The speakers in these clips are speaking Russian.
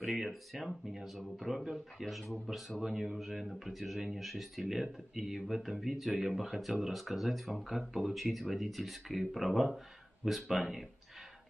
Привет всем, меня зовут Роберт, я живу в Барселоне уже на протяжении 6 лет, и в этом видео я бы хотел рассказать вам, как получить водительские права в Испании.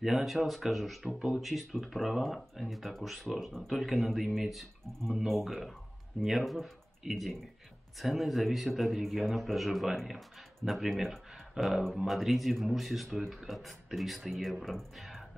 Для начала скажу, что получить тут права не так уж сложно, только надо иметь много нервов и денег. Цены зависят от региона проживания. Например, э, в Мадриде, в Мурсе стоит от 300 евро,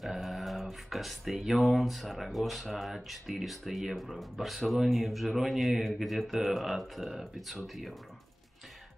в Кастейон, Сарагоса 400 евро. В Барселоне, в Жироне где-то от 500 э, евро.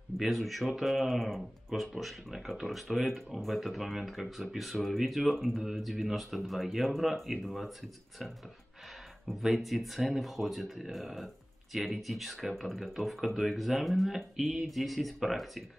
Без учета госпошлины, который стоит в этот момент, как записываю видео, 92 евро и 20 центов. В эти цены входит э, теоретическая подготовка до экзамена и 10 практик.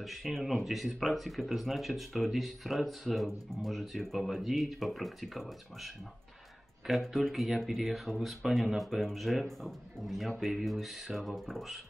Точнее, ну, 10 практик это значит, что 10 раз э, можете поводить, попрактиковать машину. Как только я переехал в Испанию на ПМЖ, у меня появился вопрос.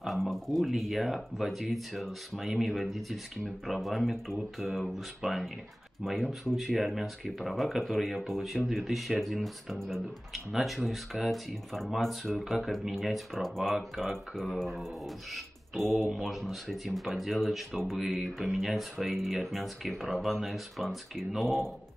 А могу ли я водить э, с моими водительскими правами тут э, в Испании? В моем случае армянские права, которые я получил в 2011 году. Начал искать информацию, как обменять права, как что можно с этим поделать, чтобы поменять свои армянские права на испанские. Но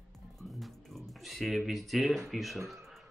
все везде пишут,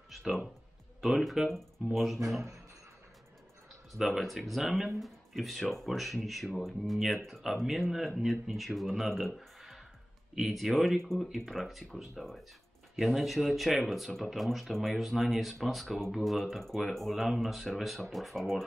что только можно сдавать экзамен и все, больше ничего. Нет обмена, нет ничего. Надо и теорику, и практику сдавать. Я начал отчаиваться, потому что мое знание испанского было такое «Hola, una cerveza, por favor»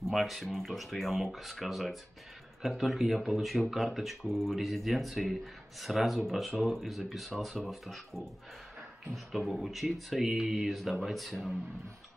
максимум то, что я мог сказать. Как только я получил карточку резиденции, сразу пошел и записался в автошколу, ну, чтобы учиться и сдавать эм,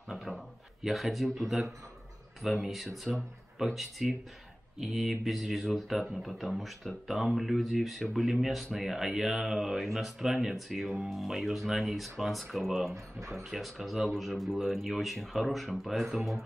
на права. Я ходил туда два месяца почти и безрезультатно, потому что там люди все были местные, а я иностранец, и мое знание испанского, ну, как я сказал, уже было не очень хорошим, поэтому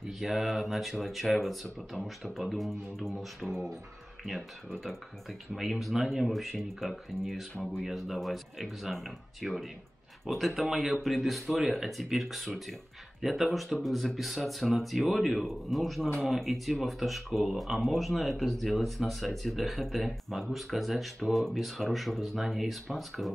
я начал отчаиваться, потому что подумал, думал, что нет, вот так, таким моим знанием вообще никак не смогу я сдавать экзамен теории. Вот это моя предыстория, а теперь к сути. Для того, чтобы записаться на теорию, нужно идти в автошколу, а можно это сделать на сайте ДХТ. Могу сказать, что без хорошего знания испанского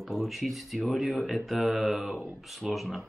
получить теорию это сложно.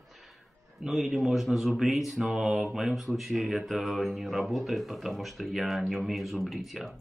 Ну или можно зубрить, но в моем случае это не работает, потому что я не умею зубрить, я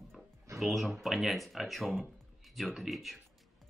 должен понять, о чем идет речь.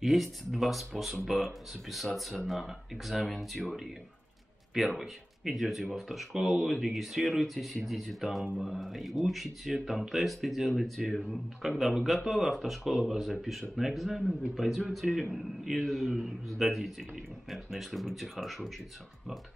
Есть два способа записаться на экзамен теории. Первый. Идете в автошколу, регистрируйтесь, сидите там э, и учите, там тесты делаете. Когда вы готовы, автошкола вас запишет на экзамен, вы пойдете и сдадите, если будете хорошо учиться. Вот.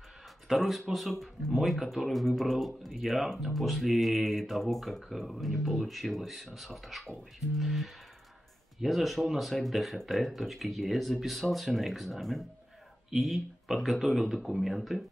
Второй способ, мой, который выбрал я после того, как э, не получилось с автошколой. Я зашел на сайт dht.es, записался на экзамен и подготовил документы.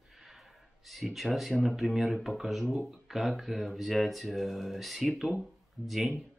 Сейчас я, например, и покажу, как э, взять э, ситу, день,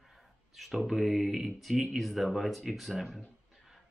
чтобы идти и сдавать экзамен.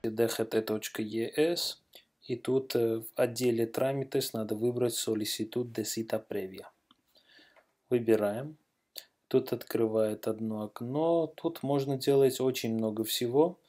dht.es и тут э, в отделе Tramites надо выбрать Solicitud de cita previa. Выбираем. Тут открывает одно окно. Тут можно делать очень много всего.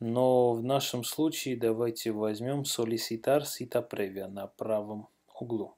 Но в нашем случае давайте возьмем Solicitar cita previa на правом углу.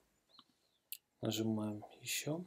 Нажимаем еще.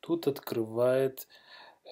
Тут открывает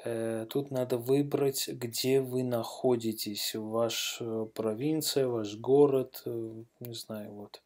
тут надо выбрать, где вы находитесь, ваша провинция, ваш город, э, не знаю, вот.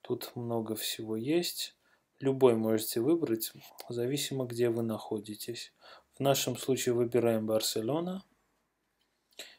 Тут много всего есть. Любой можете выбрать, зависимо, где вы находитесь. В нашем случае выбираем Барселона.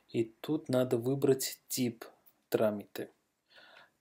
И тут надо выбрать тип трамиты.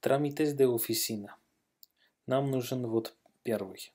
Трамитес де офисина. Нам нужен вот первый.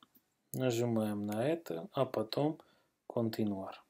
Нажимаем на это, а потом континуар.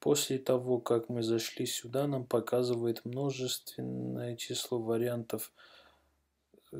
После того, как мы зашли сюда, нам показывает множественное число вариантов,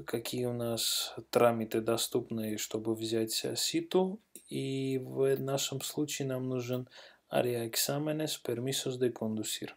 какие у нас трамиты доступны, чтобы взять ситу. И в нашем случае нам нужен área exámenes permisos de conducir.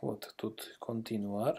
Вот тут continuar.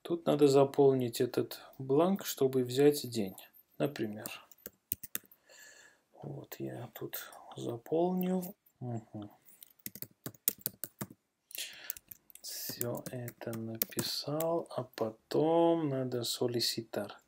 Тут надо заполнить этот бланк, чтобы взять день. Например. Вот я тут заполнил. Все это написал, а потом надо солиситар.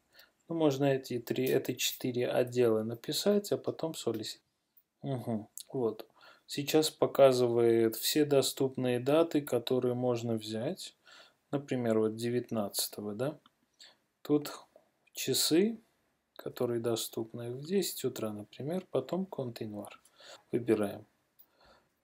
Ну, можно эти три, это четыре отдела написать, а потом солиситар. Угу. Вот. Сейчас показывает все доступные даты, которые можно взять. Например, вот 19 да? Тут часы, которые доступны в 10 утра, например, потом континуар. Выбираем.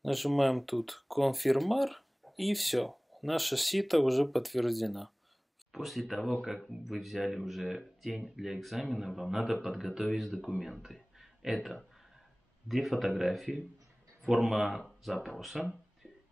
Нажимаем тут конфирмар и все. Наша сита уже подтверждена. После того, как вы взяли уже день для экзамена, вам надо подготовить документы. Это две фотографии, форма запроса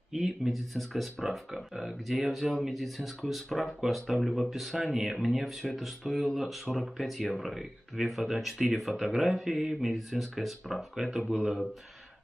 и медицинская справка. Э, где я взял медицинскую справку, оставлю в описании. Мне все это стоило 45 евро. Две фото, четыре фотографии, медицинская справка. Это было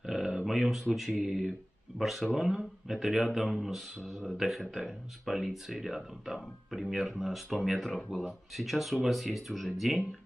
в моем случае Барселона, это рядом с ДХТ, с полицией рядом, там примерно 100 метров было. Сейчас у вас есть уже день,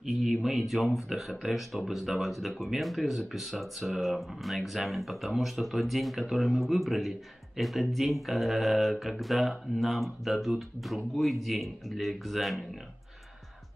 и мы идем в ДХТ, чтобы сдавать документы, записаться на экзамен, потому что тот день, который мы выбрали, это день, когда нам дадут другой день для экзамена.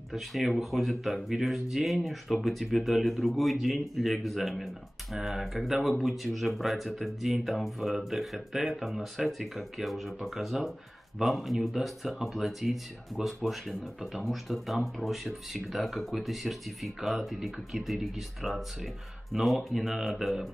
Точнее, выходит так, берешь день, чтобы тебе дали другой день для экзамена. Э, когда вы будете уже брать этот день там в ДХТ, там на сайте, как я уже показал, вам не удастся оплатить госпошлину, потому что там просят всегда какой-то сертификат или какие-то регистрации. Но не надо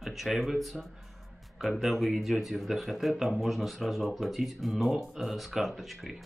отчаиваться. Когда вы идете в ДХТ, там можно сразу оплатить, но э, с карточкой.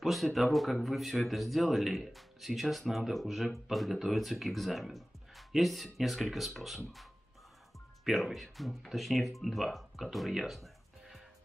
После того, как вы все это сделали, сейчас надо уже подготовиться к экзамену. Есть несколько способов. Первый, ну, точнее два, которые я знаю.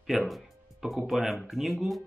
Первый покупаем книгу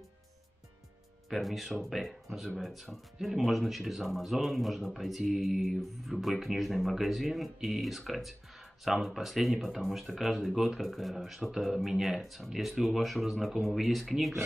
Permiso B называется. Или можно через Amazon, можно пойти в любой книжный магазин и искать самый последний, потому что каждый год как что-то меняется. Если у вашего знакомого есть книга,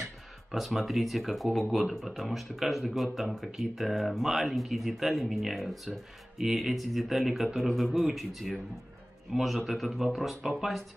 посмотрите какого года, потому что каждый год там какие-то маленькие детали меняются, и эти детали, которые вы выучите, может этот вопрос попасть,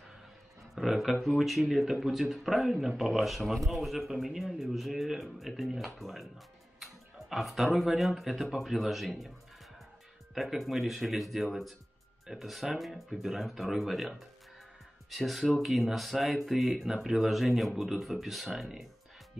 Э, как вы учили, это будет правильно по-вашему, но уже поменяли, уже это не актуально. А второй вариант это по приложениям. Так как мы решили сделать это сами, выбираем второй вариант. Все ссылки на сайты, на приложения будут в описании.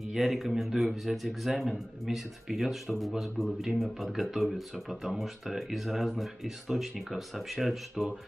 Я рекомендую взять экзамен месяц вперед, чтобы у вас было время подготовиться, потому что из разных источников сообщают, что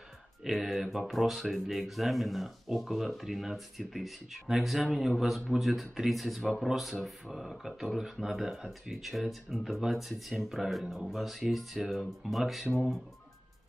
э, вопросы для экзамена около 13 тысяч. На экзамене у вас будет 30 вопросов, э, которых надо отвечать 27 правильно. У вас есть э, максимум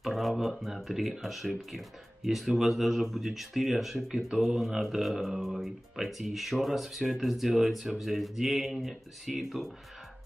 права на 3 ошибки. Если у вас даже будет 4 ошибки, то надо э, пойти еще раз все это сделать, взять день, ситу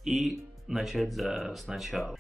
и начать за сначала.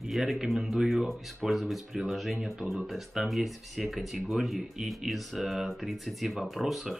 Я рекомендую использовать приложение Todo Там есть все категории, и из 30 э, вопросов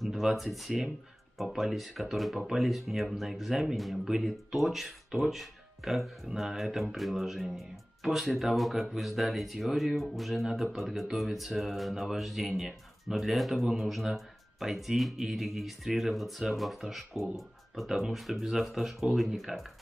27 попались, которые попались мне на экзамене, были точь в точь, как на этом приложении. После того, как вы сдали теорию, уже надо подготовиться на вождение. Но для этого нужно пойти и регистрироваться в автошколу, потому что без автошколы никак.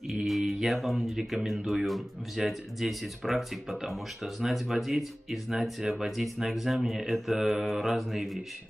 И я вам рекомендую взять 10 практик, потому что знать водить и знать водить на экзамене это разные вещи.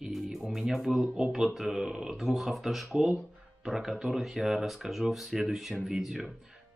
И у меня был опыт э, двух автошкол, про которых я расскажу в следующем видео.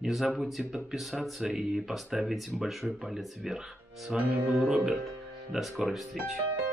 Не забудьте подписаться и поставить большой палец вверх. С вами был Роберт. До скорой встречи.